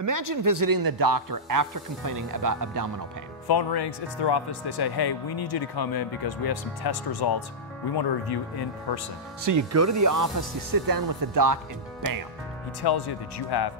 Imagine visiting the doctor after complaining about abdominal pain. Phone rings, it's their office. They say, hey, we need you to come in because we have some test results we want to review in person. So you go to the office, you sit down with the doc, and bam. He tells you that you have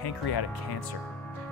pancreatic cancer.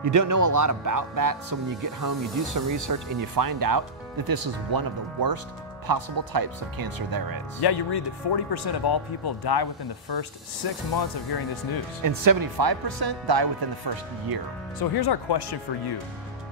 You don't know a lot about that, so when you get home, you do some research and you find out that this is one of the worst possible types of cancer there is. Yeah, you read that 40% of all people die within the first six months of hearing this news. And 75% die within the first year. So here's our question for you.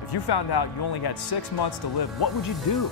If you found out you only had six months to live, what would you do?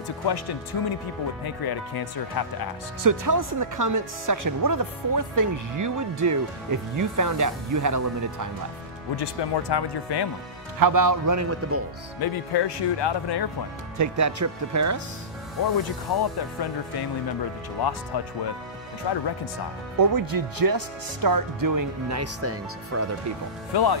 It's a question too many people with pancreatic cancer have to ask. So tell us in the comments section, what are the four things you would do if you found out you had a limited time left? Would you spend more time with your family? How about running with the bulls? Maybe parachute out of an airplane. Take that trip to Paris? Or would you call up that friend or family member that you lost touch with and try to reconcile? Or would you just start doing nice things for other people? Fill out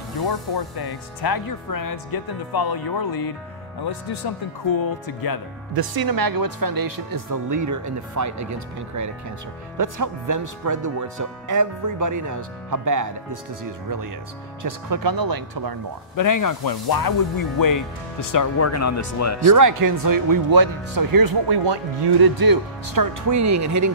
your four things, tag your friends, get them to follow your lead, and let's do something cool together. The Seena Magowitz Foundation is the leader in the fight against pancreatic cancer. Let's help them spread the word so everybody knows how bad this disease really is. Just click on the link to learn more. But hang on, Quinn, why would we wait to start working on this list? You're right, Kinsley, we wouldn't. So here's what we want you to do start tweeting and hitting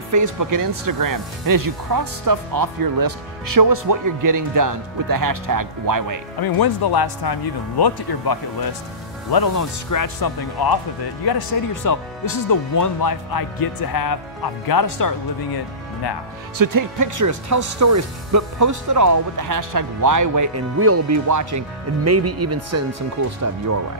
Facebook and Instagram. And as you cross stuff off your list, show us what you're getting done with the hashtag why wait. I mean, when's the last time you even looked at your bucket list let alone scratch something off of it, you got to say to yourself, this is the one life I get to have. I've got to start living it now. So take pictures, tell stories, but post it all with the hashtag why wait and we'll be watching and maybe even send some cool stuff your way.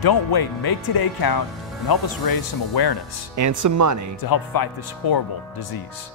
Don't wait, make today count and help us raise some awareness and some money to help fight this horrible disease.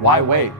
Why wait?